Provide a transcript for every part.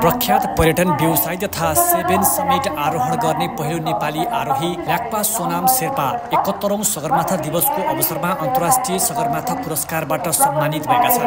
प्रख्यात पर्यटन व्यवसायी तथा सेभेन समिट आरोहण गर्ने पहिलो नेपाली आरोही ल्याक्पा सोनाम शेर्पा एकहत्तरौँ सगरमाथा दिवसको अवसरमा अन्तर्राष्ट्रिय सगरमाथा पुरस्कारबाट सम्मानित भएका छन्।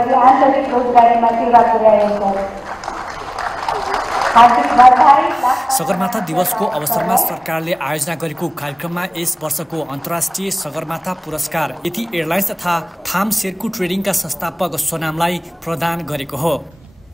सगरमाथा दिवसको अवसरमा सरकारले आयोजना गरेको कार्यक्रममा यस वर्षको अन्तर्राष्ट्रिय सगरमाथा पुरस्कार यति एयरलाइन्स तथा थाम सेर्कु ट्रेडिङका संस्थापक सोनामलाई प्रदान गरेको हो।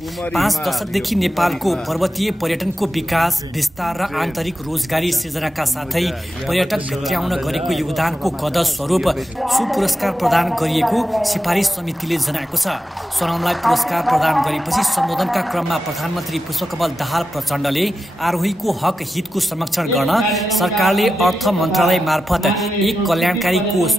पाँच दशकदेखि नेपालको पर्वतीय पर्यटनको विकास विस्तार र आन्तरिक रोजगारी सिर्जनाका साथै पर्यटक भित्र्याउन गरेको योगदानको गद स्वरूप सु पुरस्कार प्रदान गरिएको सिफारिस समितिले जनाएको छ। सोनामलाई पुरस्कार प्रदान गरेपछि सम्बोधनका क्रममा प्रधानमन्त्री पुष्पकमल दाहाल प्रचण्डले आरोहीको हक हितको संरक्षण गर्न सरकारले अर्थ मन्त्रालय मार्फत एक कल्याणकारी कोष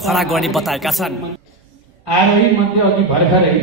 खडा गर्ने बताएका छन्। आरोही मध्ये अघि भर्खरै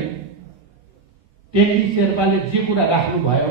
तेन्जी शेर्पाले जे कुरा राख्नुभयो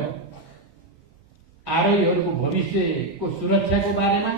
आरोहीहरूको भविष्यको सुरक्षाको बारेमा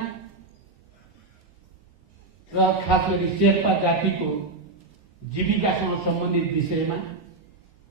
र खास गरी शेर्पा जातिको जीविकासँग सम्बन्धित विषयमा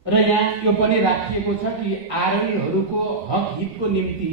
र यहाँ यो पनि राखिएको छ कि आरोहीहरूको हक हितको निम्ति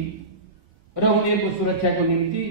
र उनीहरूको सुरक्षाको निम्ति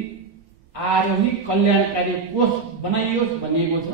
आरोही कल्याणकारी कोष बनाइयोस् भनिएको छ।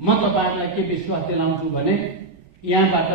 म तपाईँहरूलाई के विश्वास दिलाउँछु भने यहाँबाट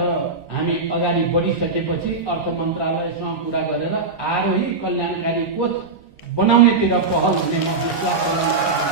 हामी अगाडि बढिसकेपछि अर्थ मन्त्रालयसँग कुरा गरेर आरोही कल्याणकारी कोष बनाउनेतिर पहल हुने म विश्वास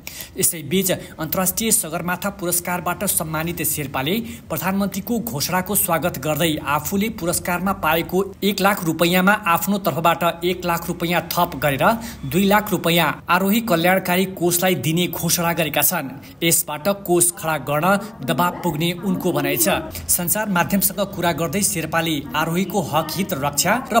यसैबीच अन्तर्राष्ट्रिय सगरमाथा पुरस्कारबाट सम्मानित शेर्पाले प्रधानमन्त्रीको घोषणाको स्वागत गर्दै आफूले पुरस्कारमा पाएको एक लाख रुपैयाँमा आफ्नो तर्फबाट एक लाख रुपैयाँ थप गरेर दुई लाख रुपैयाँ आरोही कल्याणकारी कोषलाई दिने घोषणा गरेका छन्। यसबाट कोष खडा गर्न दबाव पुग्ने उनको भनाइ छ। सञ्चार माध्यमसँग कुरा गर्दै शेर्पाले आरोहीको हक हित रक्षा र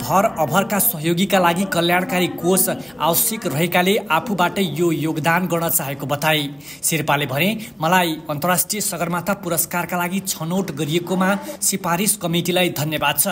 भर अभरका सहयोगीका लागि कल्याणकारी कोष आवश्यक रहेकाले आफूबाट यो योगदान गर्न चाहेको बताए। शेर्पाले भने मलाई अन्तर्राष्ट्रिय सगरमाथा पुरस्कारका लागि छनौट गरिएकोमा सिफारिस कमिटीलाई धन्यवाद छ।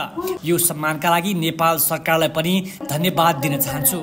यो सम्मानका लागि नेपाल सरकारलाई पनि धन्यवाद दिन चाहन्छु।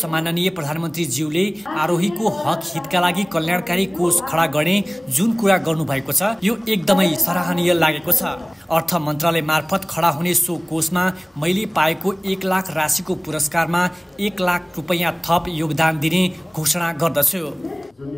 सम्माननीय प्रधानमन्त्रीज्यूले आरोहीको हक हितका लागि कल्याणकारी कोष खडा गर्ने जुन कुरा गर्नुभएको छ यो एकदमै सराहनीय लागेको छ। अर्थ मन्त्रालय मार्फत खडा हुने सो कोषमा मैले पाएको एक लाख राशिको पुरस्कारमा एक लाख रुपैयाँ थप योगदान दिने घोषणा गर्दछु।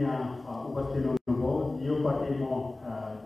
उपस्थित हुनुभयो योपट्टि म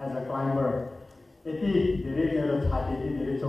एज अ क्लाइम्बर यति धेरै मेरो छाती यति धेरै